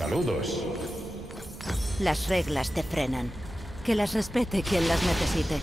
Saludos. Las reglas te frenan. Que las respete quien las necesite.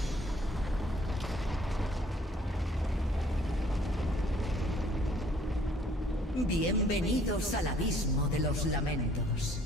Bienvenidos al abismo de los lamentos.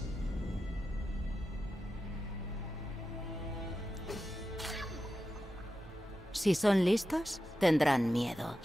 Si son listos, tendrán miedo.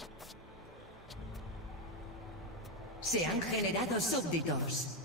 Se han generado súbditos.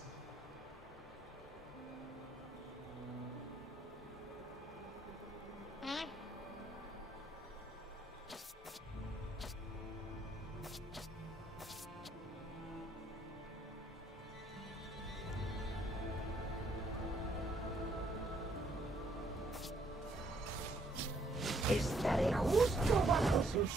Estaré justo bajo sus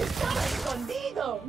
¡Estaba escondido!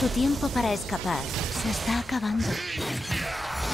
Tu tiempo para escapar se está acabando.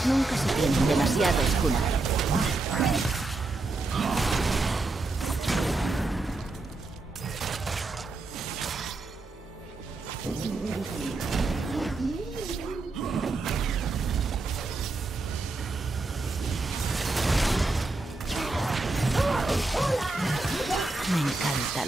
Nunca se tienen demasiados kunaros.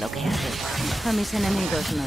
Lo que hace. A mis enemigos no.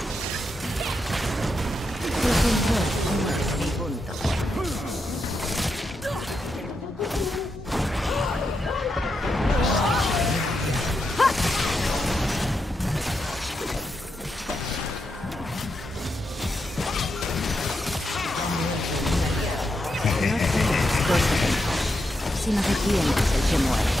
Ti, sino de quién es el que muere.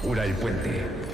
Asegura el puente.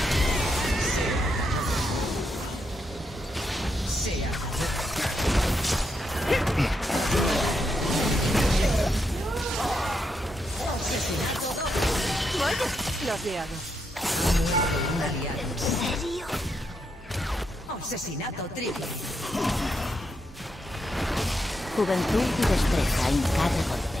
Juventud y destreza en cada golpe.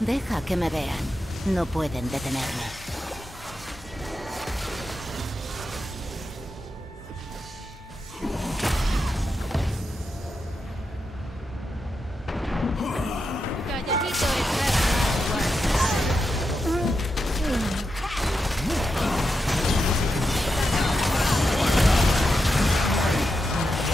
Deja que me vean. No pueden detenerme.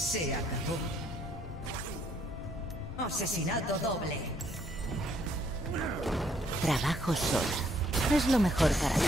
Se acabó. Asesinato doble. Trabajo sola. Es lo mejor para mí.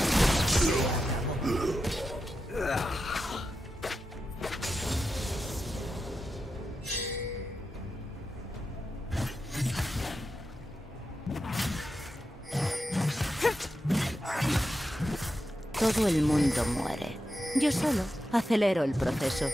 Todo el mundo muere. Yo solo acelero el proceso.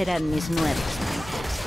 Serán mis nuevos mantras.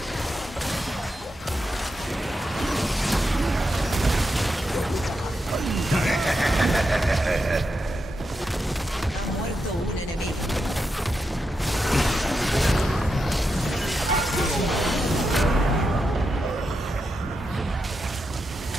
Ha muerto un enemigo.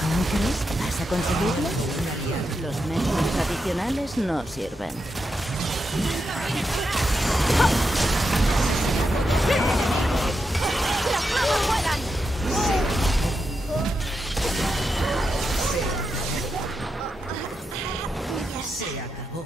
¿Aún crees a conseguirlo? Los métodos tradicionales no sirven. Se acabó.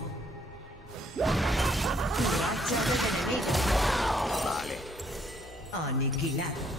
Aniquilados.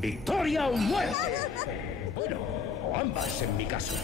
¡Victoria o muerte! Bueno, o ambas en mi caso.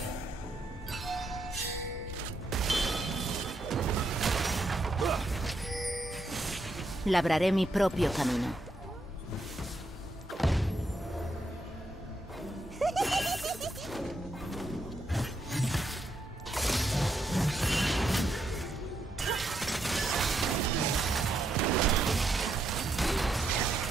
Labraré mi propio camino.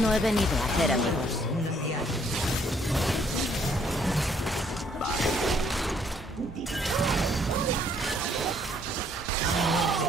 No he venido a hacer amigos.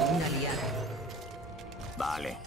Un aliado. Vale.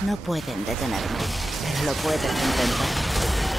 No pueden detenerme, pero lo pueden intentar.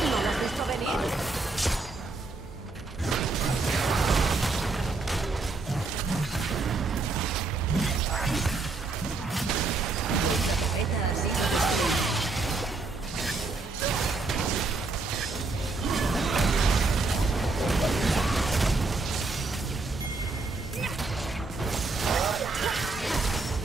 ¿No lo has visto venir?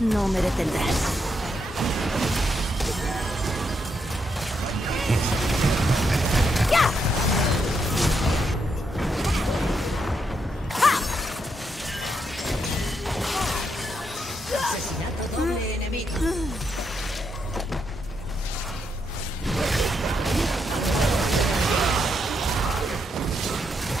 No me detendrás.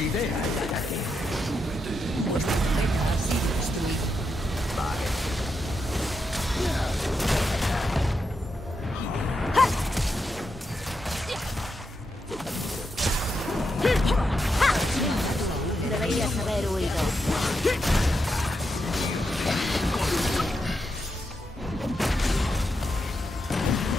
Lidera el ataque. Beta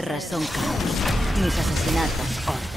guerras son caos. Mis asesinatos, orden.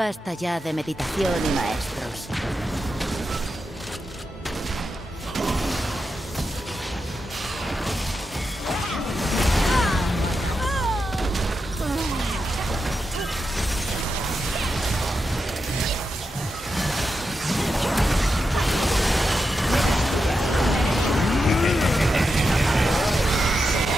Basta ya de meditación y maestros.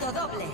Doble.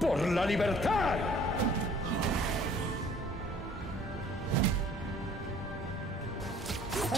¡Por la libertad!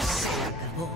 Se acabó.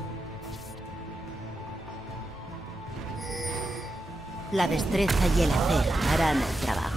La destreza y el hacer harán el trabajo.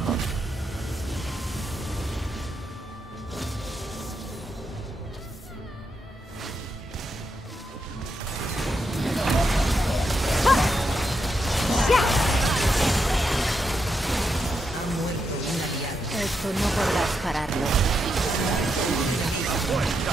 Ha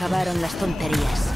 acabaron las tonterías.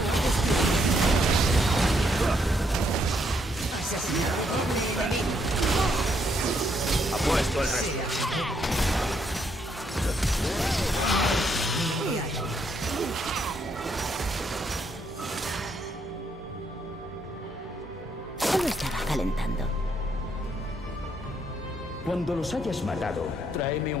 Los hayas matado, tráeme un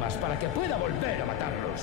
más para que pueda volver a matarlos.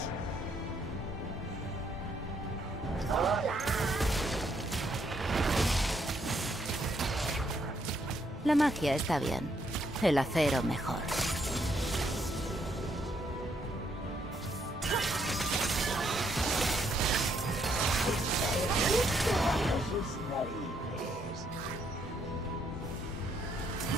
La magia está bien. El acero mejor.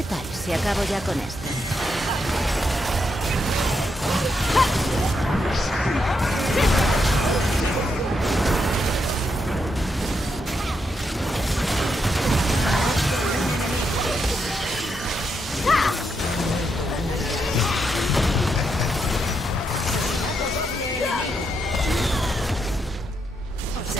¿Qué tal si acabo ya con esto? Asesinato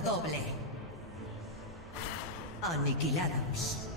Doble. Aniquilados.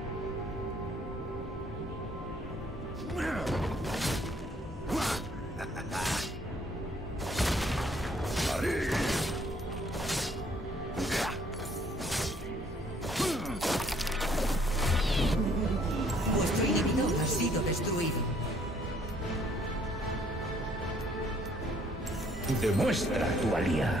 Demuestra tu valía.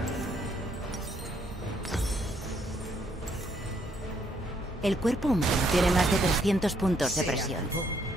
El cuerpo humano tiene más de 300 puntos de presión.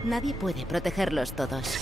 Nadie puede protegerlos todos.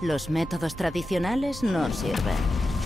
Los métodos tradicionales no sirven.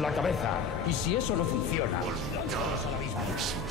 La cabeza. Y si eso no funciona, abismo.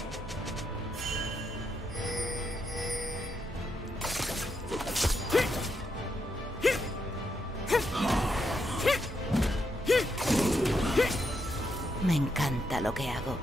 Me encanta lo que hago.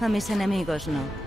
A mis enemigos no.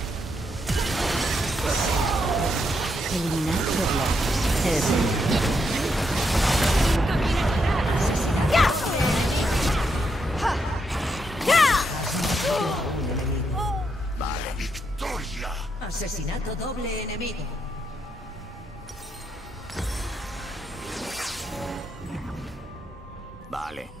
Vale.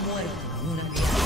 Ha muerto un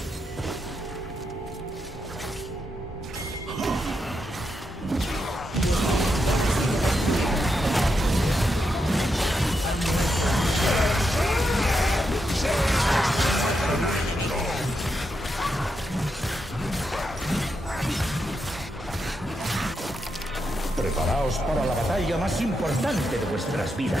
batalla más importante de vuestras vidas.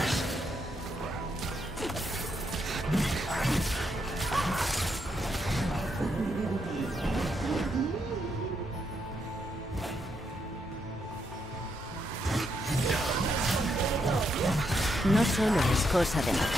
No solo es cosa de matar,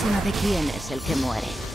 sino de quién es el que muere.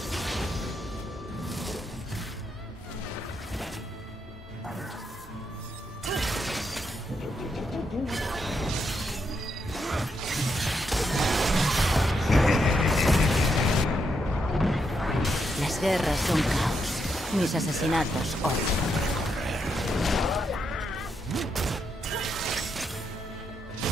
Asesinatos, orden.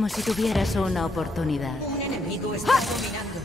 Como si tuvieras una oportunidad. Un enemigo está dominando.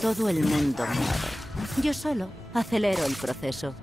Todo el mundo muere. Yo solo acelero el proceso.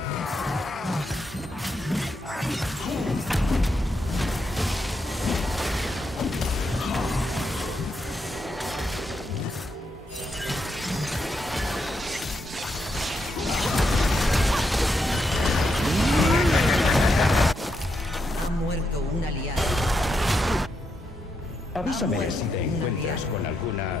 Avísame si te encuentras con alguna...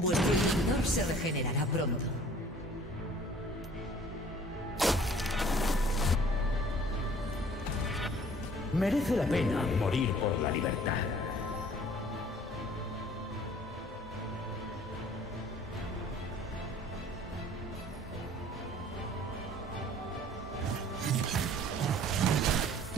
Vuestro inhibidor se regenerará pronto. Merece la pena morir por la libertad.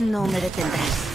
No me detendrás. Ha